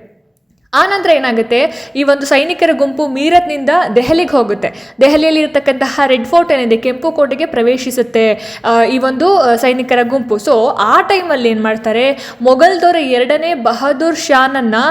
ಆ ನಂತರ ಏನಾಗುತ್ತೆ? ಈ ಒಂದು ಸೈನಿಕರ ಗುಂಪು ಮೀರತ್ನಿಂದ ದೆಹಲಿಗೆ ಹೋಗುತ್ತೆ. ದೆಹಲಿಯಲ್ಲಿ ಇರತಕ್ಕಂತಹ ರೆಡ್ ಫೋರ್ಟ್ ಏನಿದೆ, ಕೆಂಪು ಕೋಟೆಗೆ ಪ್ರವೇಶಿಸುತ್ತೆ ಈ ಒಂದು ಸೈನಿಕರ ಗುಂಪು. ಸೊ ಆ ಟೈಮಲ್ಲಿ ಏನು ಮಾಡ್ತಾರೆ? ಮೊಘಲ್ ದೊರೆ ಎರಡನೇ ಬಹದ್ದೂರ್ ಶಾನನ್ನು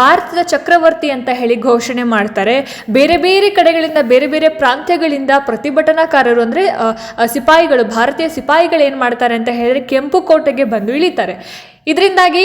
ಭಾರತದ ಚಕ್ರವರ್ತಿ ಅಂತ ಹೇಳಿ ಘೋಷಣೆ ಮಾಡ್ತಾರೆ. ಬೇರೆ ಬೇರೆ ಕಡೆಗಳಿಂದ, ಬೇರೆ ಬೇರೆ ಪ್ರಾಂತ್ಯಗಳಿಂದ ಪ್ರತಿಭಟನಾಕಾರರು ಅಂದರೆ ಸಿಪಾಯಿಗಳು, ಭಾರತೀಯ ಸಿಪಾಯಿಗಳು ಏನು ಮಾಡ್ತಾರೆ ಅಂತ ಹೇಳಿದ್ರೆ ಕೆಂಪು ಕೋಟೆಗೆ ಬಂದು ಇಳಿತಾರೆ. ಇದರಿಂದಾಗಿ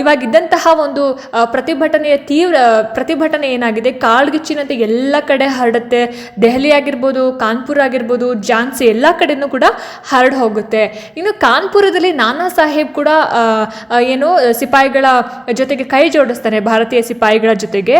ಇವಾಗಿದ್ದಂತಹ ಒಂದು ಪ್ರತಿಭಟನೆಯ ತೀವ್ರ, ಪ್ರತಿಭಟನೆ ಏನಾಗಿದೆ? ಕಾಳ್ಗಿಚ್ಚಿನಂತೆ ಎಲ್ಲ ಕಡೆ ಹರಡುತ್ತೆ. ದೆಹಲಿ ಆಗಿರ್ಬೋದು, ಕಾನ್ಪುರ ಆಗಿರ್ಬೋದು, ಝಾನ್ಸಿ ಎಲ್ಲ ಕಡೆನೂ ಕೂಡ ಹರಡ್ ಹೋಗುತ್ತೆ. ಇನ್ನು ಕಾನ್ಪುರದಲ್ಲಿ ನಾನಾ ಸಾಹೇಬ್ ಕೂಡ ಏನು, ಸಿಪಾಯಿಗಳ ಜೊತೆಗೆ ಕೈ ಜೋಡಿಸ್ತಾನೆ ಭಾರತೀಯ ಸಿಪಾಯಿಗಳ ಜೊತೆಗೆ.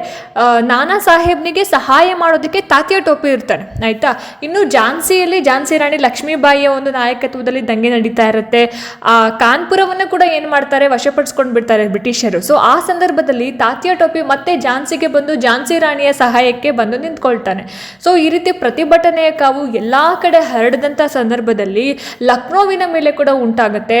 ನಾನಾ ಸಾಹೇಬ್ನಿಗೆ ಸಹಾಯ ಮಾಡೋದಕ್ಕೆ ತಾತ್ಯ ಟೋಪಿ ಇರ್ತಾನೆ ಆಯಿತಾ? ಇನ್ನು ಝಾನ್ಸಿಯಲ್ಲಿ, ಝಾನ್ಸಿ ರಾಣಿ ಲಕ್ಷ್ಮೀಬಾಯಿಯ ಒಂದು ನಾಯಕತ್ವದಲ್ಲಿ ದಂಗೆ ನಡೀತಾ ಇರುತ್ತೆ. ಆ, ಕಾನ್ಪುರವನ್ನು ಕೂಡ ಏನು ಮಾಡ್ತಾರೆ? ವಶಪಡಿಸ್ಕೊಂಡು ಬಿಡ್ತಾರೆ ಬ್ರಿಟಿಷರು. ಸೊ ಆ ಸಂದರ್ಭದಲ್ಲಿ ತಾತ್ಯ ಟೋಪಿ ಮತ್ತೆ ಝಾನ್ಸಿಗೆ ಬಂದು ಝಾನ್ಸಿ ರಾಣಿಯ ಸಹಾಯಕ್ಕೆ ಬಂದು ನಿಂತ್ಕೊಳ್ತಾನೆ. ಸೊ ಈ ರೀತಿ ಪ್ರತಿಭಟನೆಯ ಕಾವು ಎಲ್ಲ ಕಡೆ ಹರಡಿದಂಥ ಸಂದರ್ಭದಲ್ಲಿ ಲಕ್ನೋವಿನ ಮೇಲೆ ಕೂಡ ಉಂಟಾಗುತ್ತೆ.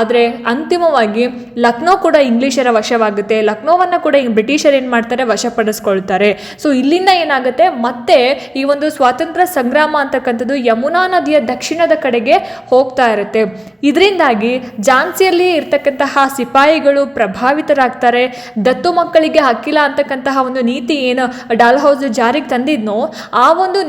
ಆದರೆ ಅಂತಿಮವಾಗಿ ಲಕ್ನೋ ಕೂಡ ಇಂಗ್ಲೀಷರ ವಶವಾಗುತ್ತೆ. ಲಕ್ನೋವನ್ನು ಕೂಡ ಬ್ರಿಟಿಷರು ಏನು ಮಾಡ್ತಾರೆ? ವಶಪಡಿಸ್ಕೊಳ್ತಾರೆ. ಸೊ ಇಲ್ಲಿಂದ ಏನಾಗುತ್ತೆ? ಮತ್ತೆ ಈ ಒಂದು ಸ್ವಾತಂತ್ರ್ಯ ಸಂಗ್ರಾಮ ಅಂತಕ್ಕಂಥದ್ದು ಯಮುನಾ ನದಿಯ ದಕ್ಷಿಣದ ಕಡೆಗೆ ಹೋಗ್ತಾ ಇರುತ್ತೆ. ಇದರಿಂದಾಗಿ ಝಾನ್ಸಿಯಲ್ಲಿ ಇರ್ತಕ್ಕಂತಹ ಸಿಪಾಯಿಗಳು ಪ್ರಭಾವಿತರಾಗ್ತಾರೆ. ದತ್ತು ಮಕ್ಕಳಿಗೆ ಹಕ್ಕಿಲ್ಲ ಅಂತಕ್ಕಂತಹ ಒಂದು ನೀತಿ ಏನು ಡಾಲ್ಹೌಸ್ ಜಾರಿಗೆ ತಂದಿದ್ನೋ, ಆ ಒಂದು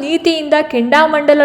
ನೀತಿಯಿಂದ ಕೆಂಡಾಮಂಡಲ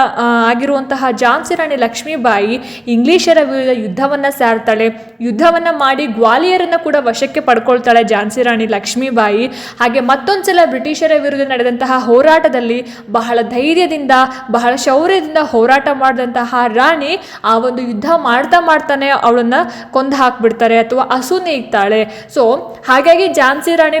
ಆಗಿರುವಂತಹ ಝಾನ್ಸಿ ರಾಣಿ ಲಕ್ಷ್ಮೀಬಾಯಿ ಇಂಗ್ಲಿಷರ ವಿರುದ್ಧ ಯುದ್ಧವನ್ನ ಸಾರ್ತಾಳೆ. ಯುದ್ಧವನ್ನ ಮಾಡಿ ಗ್ವಾಲಿಯರನ್ನ ಕೂಡ ವಶಕ್ಕೆ ಪಡ್ಕೊಳ್ತಾಳೆ ಝಾನ್ಸಿ ರಾಣಿ ಲಕ್ಷ್ಮೀಬಾಯಿ. ಹಾಗೆ ಮತ್ತೊಂದ್ಸಲ ಬ್ರಿಟಿಷರ ವಿರುದ್ಧ ನಡೆದಂತಹ ಹೋರಾಟದಲ್ಲಿ ಬಹಳ ಧೈರ್ಯದಿಂದ, ಬಹಳ ಶೌರ್ಯದಿಂದ ಹೋರಾಟ ಮಾಡಿದಂತಹ ರಾಣಿ ಆ ಒಂದು ಯುದ್ಧ ಮಾಡ್ತಾ ಮಾಡ್ತಾನೆ ಅವಳನ್ನ ಕೊಂದು ಹಾಕ್ಬಿಡ್ತಾಳೆ. ಅಥವಾ ಹಸು ನೀಗ್ತಾಳೆ ಸೊ ಹಾಗಾಗಿ ಝಾನ್ಸಿ ರಾಣಿ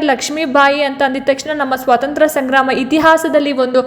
ಲಕ್ಷ್ಮೀಬಾಯಿ ಅಂತ ಅಂದಿದ ತಕ್ಷಣ ನಮ್ಮ ಸ್ವಾತಂತ್ರ್ಯ ಸಂಗ್ರಾಮ ಇತಿಹಾಸದಲ್ಲಿ ಒಂದು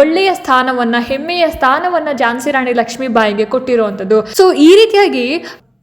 ಒಳ್ಳೆಯ ಸ್ಥಾನವನ್ನ, ಹೆಮ್ಮೆಯ ಸ್ಥಾನವನ್ನ ಝಾನ್ಸಿ ರಾಣಿ ಲಕ್ಷ್ಮೀಬಾಯಿಗೆ ಕೊಟ್ಟಿರುವಂಥದ್ದು. ಸೊ ಈ ರೀತಿಯಾಗಿ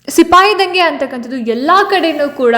ಸಿಪಾಯಿ ದಂಗೆ ಅಂತಕ್ಕಂಥದ್ದು ಎಲ್ಲ ಕಡೆನೂ ಕೂಡ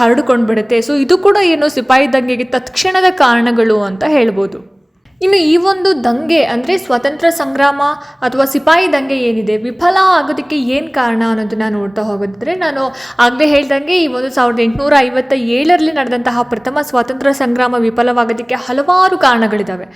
ಹರಡ್ಕೊಂಡು ಬಿಡುತ್ತೆ ಸೊ ಇದು ಕೂಡ ಏನು ಸಿಪಾಯಿ ದಂಗೆಗೆ ತತ್ಕ್ಷಣದ ಕಾರಣಗಳು ಅಂತ ಹೇಳ್ಬೋದು. ಇನ್ನು ಈ ಒಂದು ದಂಗೆ ಅಂದರೆ ಸ್ವತಂತ್ರ ಸಂಗ್ರಾಮ ಅಥವಾ ಸಿಪಾಯಿ ದಂಗೆ ಏನಿದೆ, ವಿಫಲ ಆಗೋದಕ್ಕೆ ಏನು ಕಾರಣ ಅನ್ನೋದನ್ನ ನೋಡ್ತಾ ಹೋಗೋದಿದ್ರೆ ನಾನು ಆಗಲೇ ಹೇಳ್ದಂಗೆ ಈ ಒಂದು ಸಾವಿರದ ಎಂಟುನೂರ ಐವತ್ತ ಏಳರಲ್ಲಿ ನಡೆದಂತಹ ಪ್ರಥಮ ಸ್ವಾತಂತ್ರ್ಯ ಸಂಗ್ರಾಮ ವಿಫಲವಾಗೋದಕ್ಕೆ ಹಲವಾರು ಕಾರಣಗಳಿದ್ದಾವೆ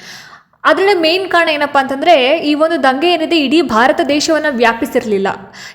ಅದರಲ್ಲಿ ಮೇನ್ ಕಾರಣ ಏನಪ್ಪ ಅಂತಂದರೆ, ಈ ಒಂದು ದಂಗೆ ಏನಿದೆ, ಇಡೀ ಭಾರತ ದೇಶವನ್ನು ವ್ಯಾಪಿಸಿರಲಿಲ್ಲ.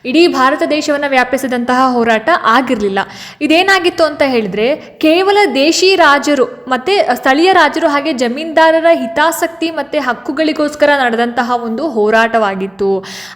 ಇಡೀ ಭಾರತ ದೇಶವನ್ನು ವ್ಯಾಪಿಸಿದಂತಹ ಹೋರಾಟ ಆಗಿರಲಿಲ್ಲ. ಇದೇನಾಗಿತ್ತು ಅಂತ ಹೇಳಿದ್ರೆ, ಕೇವಲ ದೇಶಿ ರಾಜರು ಮತ್ತು ಸ್ಥಳೀಯ ರಾಜರು ಹಾಗೆ ಜಮೀನ್ದಾರರ ಹಿತಾಸಕ್ತಿ ಮತ್ತು ಹಕ್ಕುಗಳಿಗೋಸ್ಕರ ನಡೆದಂತಹ ಒಂದು ಹೋರಾಟವಾಗಿತ್ತು.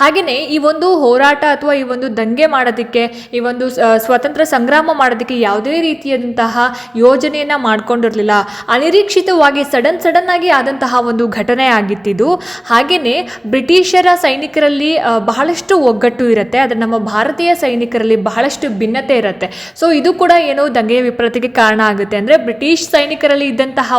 ಹಾಗೆಯೇ ಈ ಒಂದು ಹೋರಾಟ ಅಥವಾ ಈ ಒಂದು ದಂಗೆ ಮಾಡೋದಕ್ಕೆ, ಈ ಒಂದು ಸ್ವತಂತ್ರ ಸಂಗ್ರಾಮ ಮಾಡೋದಕ್ಕೆ ಯಾವುದೇ ರೀತಿಯಾದಂತಹ ಯೋಜನೆಯನ್ನು ಮಾಡ್ಕೊಂಡಿರಲಿಲ್ಲ. ಅನಿರೀಕ್ಷಿತವಾಗಿ ಸಡನ್ ಸಡನ್ ಆಗಿ ಆದಂತಹ ಒಂದು ಘಟನೆ ಆಗಿತ್ತಿದು. ಹಾಗೆಯೇ ಬ್ರಿಟಿಷರ ಸೈನಿಕರಲ್ಲಿ ಬಹಳಷ್ಟು ಒಗ್ಗಟ್ಟು ಇರುತ್ತೆ, ಆದರೆ ನಮ್ಮ ಭಾರತೀಯ ಸೈನಿಕರಲ್ಲಿ ಬಹಳಷ್ಟು ಭಿನ್ನತೆ ಇರುತ್ತೆ. ಸೊ ಇದು ಕೂಡ ಏನೋ ದಂಗೆಯ ವಿಪರೀತಕ್ಕೆ ಕಾರಣ ಆಗುತ್ತೆ. ಅಂದರೆ ಬ್ರಿಟಿಷ್ ಸೈನಿಕರಲ್ಲಿ ಇದ್ದಂತಹ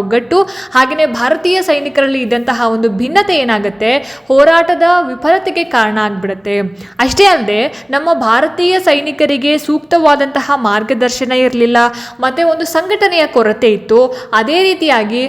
ಒಗ್ಗಟ್ಟು ಹಾಗೆಯೇ ಭಾರತೀಯ ಸೈನಿಕರಲ್ಲಿ ಇದ್ದಂತಹ ಒಂದು ಭಿನ್ನತೆ ಏನಾಗುತ್ತೆ, ಹೋರಾಟದ ವಿಫಲತೆಗೆ ಕಾರಣ ಆಗಿಬಿಡುತ್ತೆ. ಅಷ್ಟೇ ಅಲ್ಲದೆ, ನಮ್ಮ ಭಾರತೀಯ ಸೈನಿಕರಿಗೆ ಸೂಕ್ತವಾದಂತಹ ಮಾರ್ಗದರ್ಶನ ಇರಲಿಲ್ಲ, ಮತ್ತು ಒಂದು ಸಂಘಟನೆಯ ಕೊರತೆ ಇತ್ತು. ಅದೇ ರೀತಿಯಾಗಿ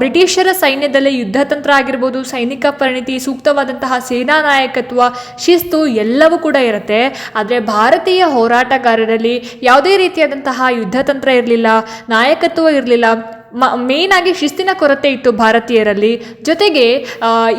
ಬ್ರಿಟಿಷರ ಸೈನ್ಯದಲ್ಲಿ ಯುದ್ಧ ತಂತ್ರ ಆಗಿರ್ಬೋದು, ಸೈನಿಕ ಪರಿಣಿತಿ, ಸೂಕ್ತವಾದಂತಹ ಸೇನಾ ನಾಯಕತ್ವ, ಶಿಸ್ತು ಎಲ್ಲವೂ ಕೂಡ ಇರುತ್ತೆ. ಆದರೆ ಭಾರತೀಯ ಹೋರಾಟಗಾರರಲ್ಲಿ ಯಾವುದೇ ರೀತಿಯಾದಂತಹ ಯುದ್ಧ ತಂತ್ರ ಇರಲಿಲ್ಲ, ನಾಯಕತ್ವ ಇರಲಿಲ್ಲ ಮ ಮೇನ್ ಆಗಿ ಶಿಸ್ತಿನ ಕೊರತೆ ಇತ್ತು ಭಾರತೀಯರಲ್ಲಿ. ಜೊತೆಗೆ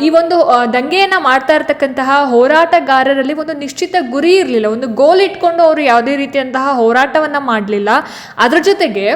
ಈ ಒಂದು ದಂಗೆಯನ್ನು ಮಾಡ್ತಾ ಇರ್ತಕ್ಕಂತಹ ಹೋರಾಟಗಾರರಲ್ಲಿ ಒಂದು ನಿಶ್ಚಿತ ಗುರಿ ಇರಲಿಲ್ಲ. ಒಂದು ಗೋಲ್ ಇಟ್ಕೊಂಡು ಅವರು ಯಾವುದೇ ರೀತಿಯಂತಹ ಹೋರಾಟವನ್ನು ಮಾಡಲಿಲ್ಲ. ಅದ್ರ ಜೊತೆಗೆ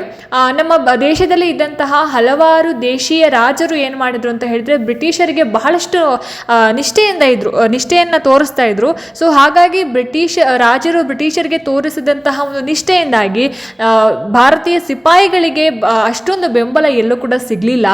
ನಮ್ಮ ದೇಶದಲ್ಲಿ ಇದ್ದಂತಹ ಹಲವಾರು ದೇಶೀಯ ರಾಜರು ಏನು ಮಾಡಿದ್ರು ಅಂತ ಹೇಳಿದ್ರೆ ಬ್ರಿಟಿಷರಿಗೆ ಬಹಳಷ್ಟು ನಿಷ್ಠೆಯಿಂದ ಇದ್ರು ಆ, ನಿಷ್ಠೆಯನ್ನು ತೋರಿಸ್ತಾ ಇದ್ರು. ಸೊ ಹಾಗಾಗಿ ಬ್ರಿಟಿಷ್ ರಾಜರು ಬ್ರಿಟಿಷರಿಗೆ ತೋರಿಸಿದಂತಹ ಒಂದು ನಿಷ್ಠೆಯಿಂದಾಗಿ ಭಾರತೀಯ ಸಿಪಾಯಿಗಳಿಗೆ ಅಷ್ಟೊಂದು ಎಲ್ಲೂ ಕೂಡ ಸಿಗಲಿಲ್ಲ.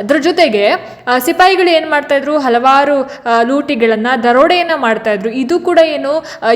ಅದ್ರ ಜೊತೆಗೆ ಸಿಪಾಯಿಗಳು ಏನು ಮಾಡ್ತಾ ಇದ್ರು? ಹಲವಾರು ಲೂಟಿಗಳನ್ನ ದರೋಡೆಯನ್ನು ಮಾಡ್ತಾ ಇದ್ರು. ಇದು ಕೂಡ ಏನು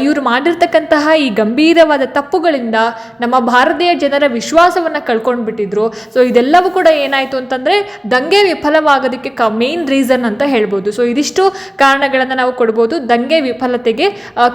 ಇವರು ಮಾಡಿರ್ತಕ್ಕಂತಹ ಈ ಗಂಭೀರವಾದ ತಪ್ಪುಗಳಿಂದ ನಮ್ಮ ಭಾರತೀಯ ಜನರ ವಿಶ್ವಾಸವನ್ನು ಕಳ್ಕೊಂಡು ಬಿಟ್ಟಿದ್ರು ಸೊ ಇದೆಲ್ಲವೂ ಕೂಡ ಏನಾಯಿತು ಅಂತಂದರೆ, ದಂಗೆ ವಿಫಲವಾಗೋದಕ್ಕೆ ಕ ಮೇನ್ ರೀಸನ್ ಅಂತ ಹೇಳ್ಬೋದು. ಸೊ ಇದಿಷ್ಟು ಕಾರಣಗಳನ್ನು ನಾವು ಕೊಡ್ಬೋದು. ದಂಗೆ ವಿಫಲತೆಗೆ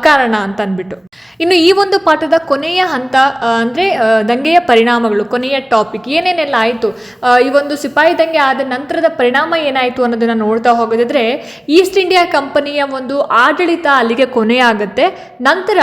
ಕಾರಣ ಅಂತ ಅಂದ್ಬಿಟ್ಟು. ಇನ್ನು ಈ ಒಂದು ಪಾಠದ ಕೊನೆಯ ಹಂತ ಅಂದ್ರೆ ದಂಗೆಯ ಪರಿಣಾಮಗಳು, ಕೊನೆಯ ಟಾಪಿಕ್ ಏನೇನೆಲ್ಲ ಆಯಿತು ಈ ಒಂದು ಸಿಪಾಯಿ ದಂಗೆ ಆದ ನಂತರದ ಪರಿಣಾಮ ಏನಾಯಿತು ಅನ್ನೋದನ್ನ ನೋಡ್ತಾ ಹೋಗೋದಿದ್ರೆ ಈಸ್ಟ್ ಇಂಡಿಯಾ ಕಂಪನಿಯ ಒಂದು ಆಡಳಿತ ಅಲ್ಲಿಗೆ ಕೊನೆಯಾಗುತ್ತೆ. ನಂತರ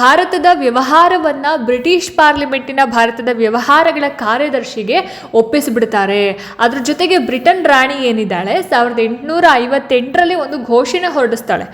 ಭಾರತದ ವ್ಯವಹಾರವನ್ನ ಬ್ರಿಟಿಷ್ ಪಾರ್ಲಿಮೆಂಟಿನ ಭಾರತದ ವ್ಯವಹಾರಗಳ ಕಾರ್ಯದರ್ಶಿಗೆ ಒಪ್ಪಿಸಿಬಿಡ್ತಾರೆ. ಅದ್ರ ಜೊತೆಗೆ ಬ್ರಿಟನ್ ರಾಣಿ ಏನಿದ್ದಾಳೆ, ಸಾವಿರದ ಎಂಟುನೂರ ಐವತ್ತೆಂಟರಲ್ಲಿ ಒಂದು ಘೋಷಣೆ ಹೊರಡಿಸ್ತಾಳೆ.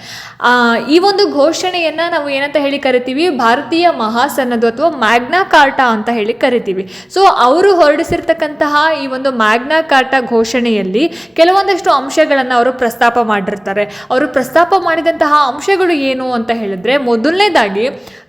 ಈ ಒಂದು ಘೋಷಣೆಯನ್ನ ನಾವು ಏನಂತ ಹೇಳಿ ಕರಿತೀವಿ? ಭಾರತೀಯ ಮಹಾಸನ್ನದು ಅಥವಾ ಮ್ಯಾಗ್ನಾ ಕಾರ್ಟಾ ಅಂತ ಹೇಳಿ ಕರಿತೀವಿ. ಸೊ ಅವರು ಹೊರಡಿಸಿರ್ತಕ್ಕಂತಹ ಈ ಒಂದು ಮ್ಯಾಗ್ನಾ ಕಾರ್ಟಾ ಘೋಷಣೆಯಲ್ಲಿ ಕೆಲವೊಂದಷ್ಟು ಅಂಶಗಳನ್ನು ಅವರು ಪ್ರಸ್ತಾಪ ಮಾಡಿರ್ತಾರೆ. ಅವರು ಪ್ರಸ್ತಾಪ ಮಾಡಿದಂತಹ ಅಂಶಗಳು ಏನು ಅಂತ ಹೇಳಿದ್ರೆ ಮೊದಲನೇದಾಗಿ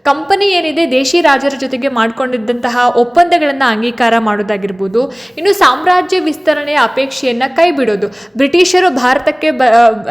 ಕಂಪನಿ ಏನಿದೆ ದೇಶಿ ರಾಜರ ಜೊತೆಗೆ ಮಾಡಿಕೊಂಡಿದ್ದಂತಹ ಒಪ್ಪಂದಗಳನ್ನು ಅಂಗೀಕಾರ ಮಾಡೋದಾಗಿರ್ಬೋದು. ಇನ್ನು ಸಾಮ್ರಾಜ್ಯ ವಿಸ್ತರಣೆಯ ಅಪೇಕ್ಷೆಯನ್ನು ಕೈ ಬಿಡೋದು ಬ್ರಿಟಿಷರು ಭಾರತಕ್ಕೆ ಬ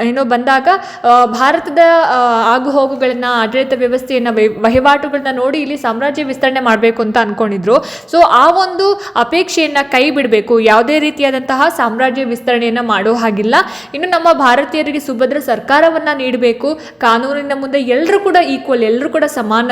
ಏನೋ ಬಂದಾಗ ಭಾರತದ ಆಗು ಹೋಗುಗಳನ್ನು ಆಡಳಿತ ವ್ಯವಸ್ಥೆಯನ್ನು ವಹಿವಾಟುಗಳನ್ನ ನೋಡಿ ಇಲ್ಲಿ ಸಾಮ್ರಾಜ್ಯ ವಿಸ್ತರಣೆ ಮಾಡಬೇಕು ಅಂತ ಅನ್ಕೊಂಡಿದ್ರು. ಸೊ ಆ ಒಂದು ಅಪೇಕ್ಷೆಯನ್ನು ಕೈ ಬಿಡಬೇಕು ಯಾವುದೇ ರೀತಿಯಾದಂತಹ ಸಾಮ್ರಾಜ್ಯ ವಿಸ್ತರಣೆಯನ್ನು ಮಾಡೋ ಹಾಗಿಲ್ಲ. ಇನ್ನು ನಮ್ಮ ಭಾರತೀಯರಿಗೆ ಸುಭದ್ರ ಸರ್ಕಾರವನ್ನ ನೀಡಬೇಕು. ಕಾನೂನಿನ ಮುಂದೆ ಎಲ್ಲರೂ ಕೂಡ ಈಕ್ವಲ್ ಎಲ್ಲರೂ ಕೂಡ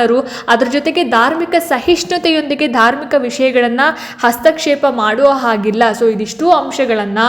ಸಮಾನರು ಅದ್ರ ಜೊತೆಗೆ ಧಾರ್ಮಿಕ ಸಹಿಷ್ಣುತೆಯೊಂದಿಗೆ ಧಾರ್ಮಿಕ ವಿಷಯಗಳನ್ನ ಹಸ್ತಕ್ಷೇಪ ಮಾಡುವ ಹಾಗಿಲ್ಲ. ಸೊ ಇದಿಷ್ಟು ಅಂಶಗಳನ್ನ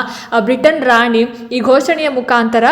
ಬ್ರಿಟನ್ ರಾಣಿ ಈ ಘೋಷಣೆಯ ಮುಖಾಂತರ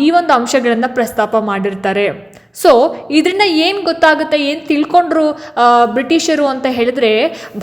ಈ ಒಂದು ಅಂಶಗಳನ್ನ ಪ್ರಸ್ತಾಪ ಮಾಡಿರ್ತಾರೆ. ಸೊ ಇದರಿಂದ ಏನು ಗೊತ್ತಾಗುತ್ತೆ, ಏನು ತಿಳ್ಕೊಂಡ್ರು ಬ್ರಿಟಿಷರು ಅಂತ ಹೇಳಿದ್ರೆ,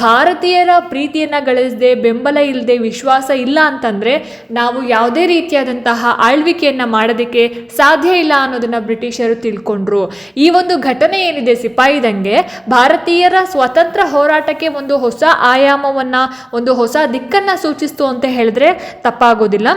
ಭಾರತೀಯರ ಪ್ರೀತಿಯನ್ನು ಗಳಿಸದೆ, ಬೆಂಬಲ ಇಲ್ಲದೆ ವಿಶ್ವಾಸ ಇಲ್ಲ ಅಂತಂದರೆ, ನಾವು ಯಾವುದೇ ರೀತಿಯಾದಂತಹ ಆಳ್ವಿಕೆಯನ್ನು ಮಾಡೋದಕ್ಕೆ ಸಾಧ್ಯ ಇಲ್ಲ ಅನ್ನೋದನ್ನು ಬ್ರಿಟಿಷರು ತಿಳ್ಕೊಂಡ್ರು. ಈ ಒಂದು ಘಟನೆ ಏನಿದೆ ಸಿಪಾಯಿ ದಂಗೆ, ಭಾರತೀಯರ ಸ್ವತಂತ್ರ ಹೋರಾಟಕ್ಕೆ ಒಂದು ಹೊಸ ಆಯಾಮವನ್ನು, ಒಂದು ಹೊಸ ದಿಕ್ಕನ್ನು ಸೂಚಿಸ್ತು ಅಂತ ಹೇಳಿದ್ರೆ ತಪ್ಪಾಗೋದಿಲ್ಲ.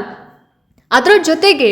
ಅದರ ಜೊತೆಗೆ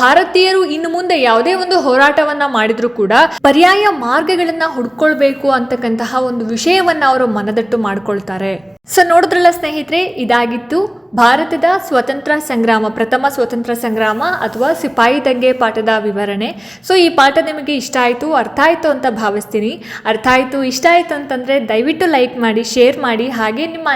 ಭಾರತೀಯರು ಇನ್ನು ಮುಂದೆ ಯಾವುದೇ ಒಂದು ಹೋರಾಟವನ್ನ ಮಾಡಿದ್ರು ಕೂಡ ಪರ್ಯಾಯ ಮಾರ್ಗಗಳನ್ನ ಹುಡ್ಕೊಳ್ಬೇಕು ಅಂತಕ್ಕಂತಹ ಒಂದು ವಿಷಯವನ್ನ ಅವರು ಮನದಟ್ಟು ಮಾಡ್ಕೊಳ್ತಾರೆ. ಸೊ ನೋಡಿದ್ರಲ್ಲ ಸ್ನೇಹಿತರೆ, ಇದಾಗಿತ್ತು ಭಾರತದ ಸ್ವತಂತ್ರ ಸಂಗ್ರಾಮ, ಪ್ರಥಮ ಸ್ವತಂತ್ರ ಸಂಗ್ರಾಮ ಅಥವಾ ಸಿಪಾಯಿ ದಂಗೆ ಪಾಠದ ವಿವರಣೆ. ಸೊ ಈ ಪಾಠ ನಿಮಗೆ ಇಷ್ಟ ಆಯಿತು, ಅರ್ಥ ಆಯಿತು ಅಂತ ಭಾವಿಸ್ತೀನಿ. ಅರ್ಥ ಆಯಿತು, ಇಷ್ಟ ಆಯಿತು ಅಂತಂದರೆ ದಯವಿಟ್ಟು ಲೈಕ್ ಮಾಡಿ, ಶೇರ್ ಮಾಡಿ. ಹಾಗೆ ನಿಮ್ಮ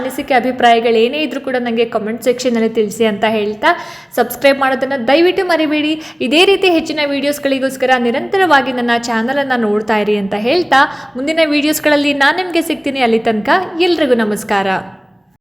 ಅನಿಸಿಕೆ, ಅಭಿಪ್ರಾಯಗಳು ಏನೇ ಇದ್ರೂ ಕೂಡ ನನಗೆ ಕಮೆಂಟ್ ಸೆಕ್ಷನಲ್ಲಿ ತಿಳಿಸಿ ಅಂತ ಹೇಳ್ತಾ ಸಬ್ಸ್ಕ್ರೈಬ್ ಮಾಡೋದನ್ನು ದಯವಿಟ್ಟು ಮರಿಬೇಡಿ. ಇದೇ ರೀತಿ ಹೆಚ್ಚಿನ ವೀಡಿಯೋಸ್ಗಳಿಗೋಸ್ಕರ ನಿರಂತರವಾಗಿ ನನ್ನ ಚಾನಲನ್ನು ನೋಡ್ತಾ ಇರಿ ಅಂತ ಹೇಳ್ತಾ ಮುಂದಿನ ವೀಡಿಯೋಸ್ಗಳಲ್ಲಿ ನಾನು ನಿಮಗೆ ಸಿಗ್ತೀನಿ ಅಲ್ಲಿ ತನಕ. ಎಲ್ರಿಗೂ ನಮಸ್ಕಾರ.